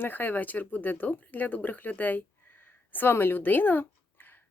Нехай вечір буде добрий для добрих людей. З вами людина.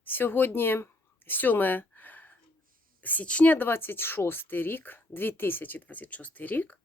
Сьогодні 7 січня, 26 рік, 2026 рік.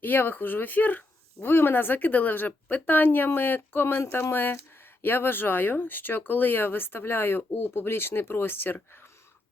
І я виходжу в ефір. Ви мене закидали вже питаннями, коментами. Я вважаю, що коли я виставляю у публічний простір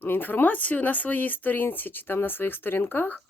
інформацію на своїй сторінці чи там на своїх сторінках,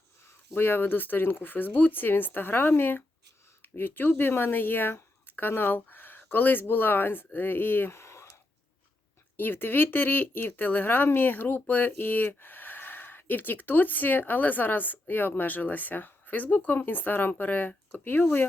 бо я веду сторінку в Фейсбуці, в Інстаграмі, в Ютубі в мене є канал. Колись була е, і, і в Твіттері, і в Телеграмі групи, і, і в Тіктоці, але зараз я обмежилася Фейсбуком, Інстаграм перекопійовую.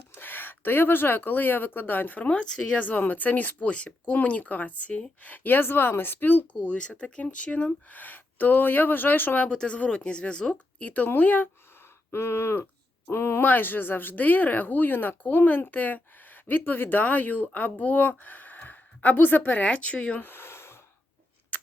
То я вважаю, коли я викладаю інформацію, я з вами, це мій спосіб комунікації, я з вами спілкуюся таким чином, то я вважаю, що має бути зворотній зв'язок, і тому я майже завжди реагую на коменти, відповідаю або, або заперечую.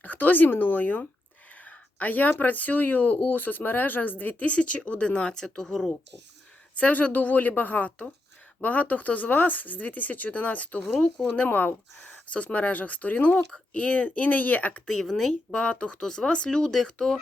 Хто зі мною? А я працюю у соцмережах з 2011 року. Це вже доволі багато. Багато хто з вас з 2011 року не мав в соцмережах сторінок і, і не є активний. Багато хто з вас, люди, хто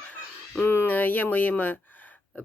є моїми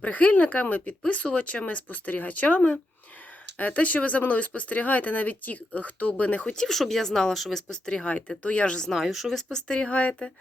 прихильниками, підписувачами, спостерігачами. Е, Те, що ви за мною спостерігаєте, навіть ті, хто би не хотів, щоб я знала, що ви спостерігаєте, то я ж знаю, що ви спостерігаєте.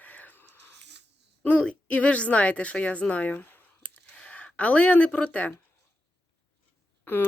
Ну, і ви ж знаєте, що я знаю. Але я не про те.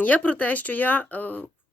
Я про те, що я е,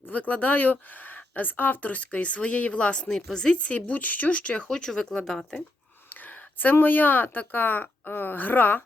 викладаю з авторської своєї власної позиції будь-що, що я хочу викладати. Це моя така е, гра.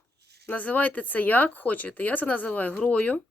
Називайте це як хочете. Я це називаю грою.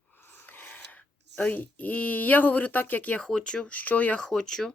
Е, І я говорю так, як я хочу, що я хочу,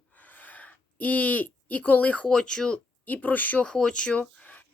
і, і коли хочу, і про що хочу.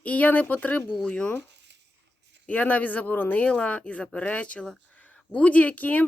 І я не потребую. Я навіть заборонила і заперечила будь-які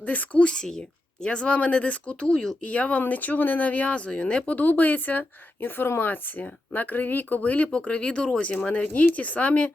дискусії. Я з вами не дискутую, і я вам нічого не нав'язую. Не подобається інформація. На кривій кобилі по кривій дорозі. У мене одні й ті самі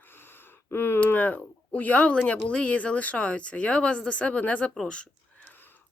уявлення були і залишаються. Я вас до себе не запрошую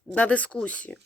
на дискусію.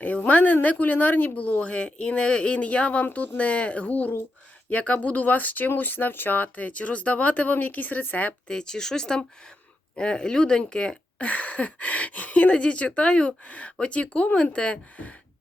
В мене не кулінарні блоги, і, не, і я вам тут не гуру, яка буду вас чимось навчати, чи роздавати вам якісь рецепти, чи щось там Е, людоньки. Іноді читаю оті коменти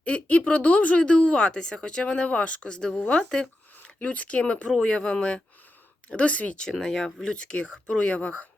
і, і продовжую дивуватися, хоча мене важко здивувати людськими проявами. Досвідчена я в людських проявах.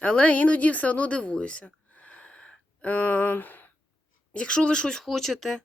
Але іноді все одно дивуюся. Е, якщо ви щось хочете,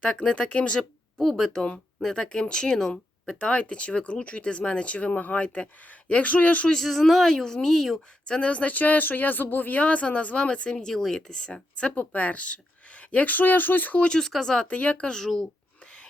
так не таким же побитом, не таким чином, питайте, чи викручуйте з мене, чи вимагайте. Якщо я щось знаю, вмію, це не означає, що я зобов'язана з вами цим ділитися. Це по-перше. Якщо я щось хочу сказати, я кажу.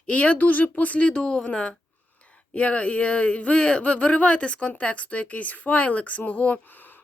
І я дуже послідовна. Я, я, ви, ви вириваєте з контексту якийсь файлик з, мого,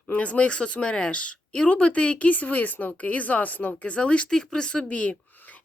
з моїх соцмереж і робите якісь висновки і засновки, залиште їх при собі.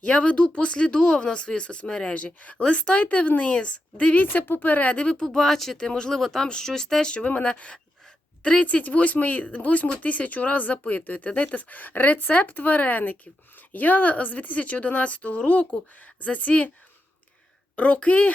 Я веду послідовно свої соцмережі. Листайте вниз, дивіться поперед, і ви побачите, можливо, там щось те, що ви мене 38 8 тисячу раз запитуєте. Дайте рецепт вареників. Я з 2011 року за ці роки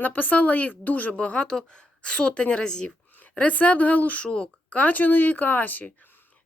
написала їх дуже багато сотень разів. Рецепт галушок, качаної каші.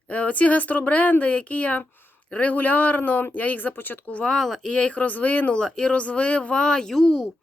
Е, Оці гастробренди, які я регулярно я їх започаткувала, і я їх розвинула і розвиваю.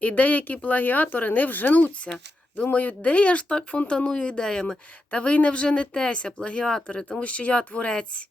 І деякі плагіатори не вженуться. Думають, де я ж так фонтаную ідеями? Та ви не вженетеся, плагіатори, тому що я творець.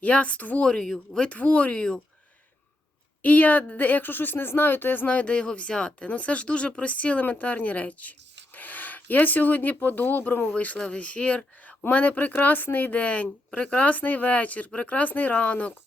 Я створюю, витворюю. І я, якщо щось не знаю, то я знаю, де його взяти. Ну це ж дуже прості елементарні речі. Я сьогодні по-доброму вийшла в ефір. У мене прекрасний день, прекрасний вечір, прекрасний ранок.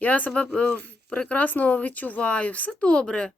Я себе е, прекрасно відчуваю. Все добре.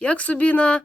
Як собі на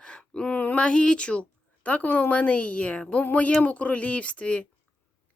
магічу, так воно в мене і є. Бо в моєму королівстві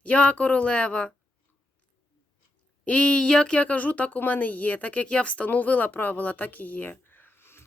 я королева. І як я кажу, так у мене є. Так як я встановила правила, так і є.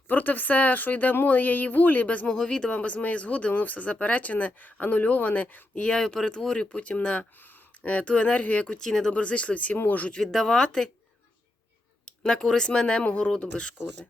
Проте все, що йде моєї волі, без мого відома, без моєї згоди, воно все заперечене, анульоване, і я його перетворюю потім на е, ту енергію, яку ті недоброзичливці можуть віддавати на користь мене, мого роду без шкоди.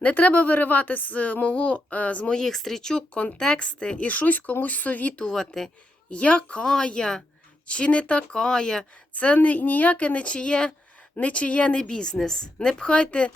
Не треба виривати з, мого, е, з моїх стрічок контексти і щось комусь совітувати. Яка я чи не така я. Це ніяке нечиє, нечиє не бізнес. Не пхайте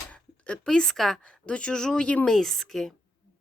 е, писка до чужої миски.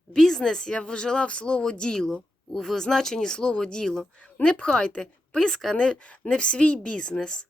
Бізнес я вжила в слово діло, в значенні слово діло. Не пхайте писка не, не в свій бізнес.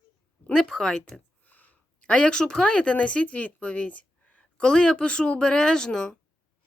Не пхайте. А якщо пхаєте, несіть відповідь. Коли я пишу обережно,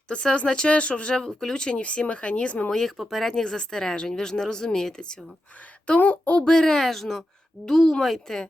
то це означає, що вже включені всі механізми моїх попередніх застережень. Ви ж не розумієте цього. Тому обережно думайте.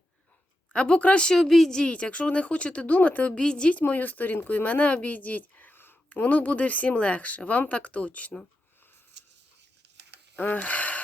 Або краще обійдіть. Якщо ви не хочете думати, обійдіть мою сторінку і мене обійдіть. Воно буде всім легше, вам так точно.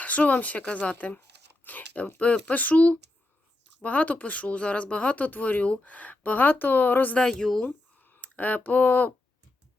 Що вам ще казати? Е, Пишу, багато пишу зараз, багато творю, багато роздаю. Е, по,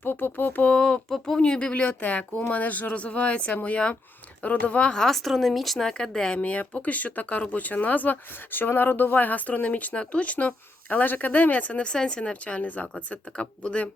поповнюю бібліотеку. У мене ж розвивається моя родова гастрономічна академія. Поки що така робоча назва, що вона родова і гастрономічна точно, але ж академія це не в сенсі навчальний заклад. Це така буде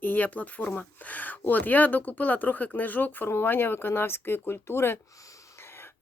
і є платформа. От, я докупила трохи книжок формування виконавської культури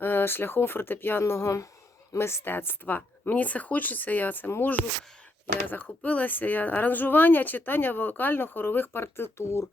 е, шляхом фортепіанного мистецтва. Мені це хочеться, я це можу. Я захопилася. Я... Аранжування, читання вокально-хорових партитур.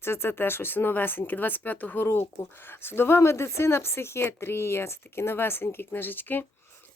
Це, це теж ось новесенькі, 25-го року. Судова медицина, психіатрія. Це такі новесенькі книжечки.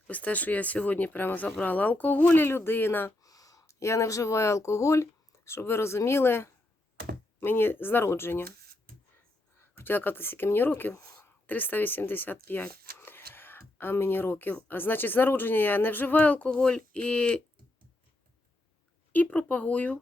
Ось те, що я сьогодні прямо забрала. Алкоголь і людина. Я не вживаю алкоголь, щоб ви розуміли, мені з народження. Хотіла казати, скільки мені років? 385. А мені років. Значить, з народження я не вживаю алкоголь і, і пропагую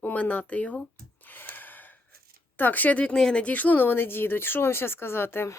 оминати його. Так, ще дві книги не дійшло, але вони дійдуть. Що вам ще сказати?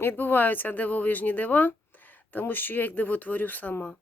Відбуваються дивовижні дива, тому що я їх дивотворю сама.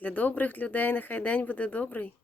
Для добрих людей нехай день буде добрий.